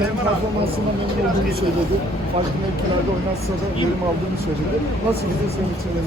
Kendi performansından memnun olduğunu söyledi. Farklı mevkilerde oynatsa da verim aldığını söyledi. Nasıl gidiyor senin için? Ee,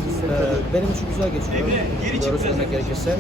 benim için güzel geçiyor. Doğru söylemek gerekirse. Ee,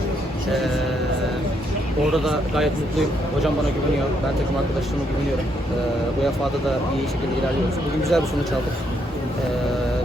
orada da gayet mutluyum. Hocam bana güveniyor. Ben takım arkadaşlarıma güveniyorum. Ee, UEFA'da da iyi şekilde ilerliyoruz. Bugün güzel bir sonuç aldık. Ee,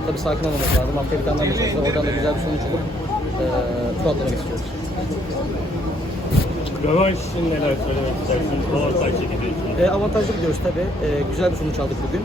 tabii sakin olmamız lazım. Haftaya bir tane. Oradan da güzel bir sonuç alıp e, tur atlamak istiyoruz. Rövanş için neler söylemek istersiniz? Avantajlı gidiyorsunuz. E, avantajlı gidiyoruz tabii. E, güzel bir sonuç aldık bugün.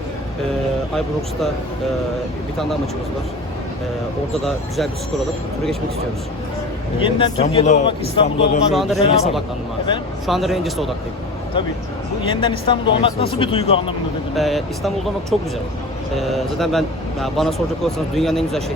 E, Ibrox'ta e, bir tane daha maçımız var. E, orada da güzel bir skor alıp tura geçmek istiyoruz. Yeniden İstanbul'a- Türkiye'de olmak, İstanbul'da İstanbul'a olmak. Şu anda. Rangers'a odaklandım abi. Efendim? Şu anda Rangers'a odaklıyım. Tabii. Bu yeniden İstanbul'da olmak nasıl bir duygu anlamında dedim. E, İstanbul'da olmak çok güzel. E, zaten ben ya bana soracak olursanız dünyanın en güzel şehri.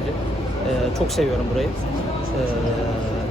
E, çok seviyorum burayı. E,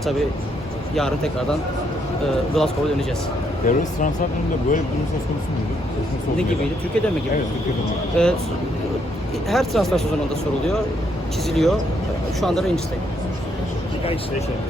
tabii yarın tekrardan e, Glasgow'a döneceğiz. Devlet transfer döneminde böyle bir durum söz konusu muydu? Söz konusu Ne gibiydi? Türkiye'de mi gibi? Evet, Türkiye'de mi? E, her transfer sezonunda soruluyor, çiziliyor. Şu anda Rangers'tayım.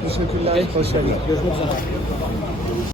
Teşekkür ederim. Teşekkürler. Görüşmek üzere.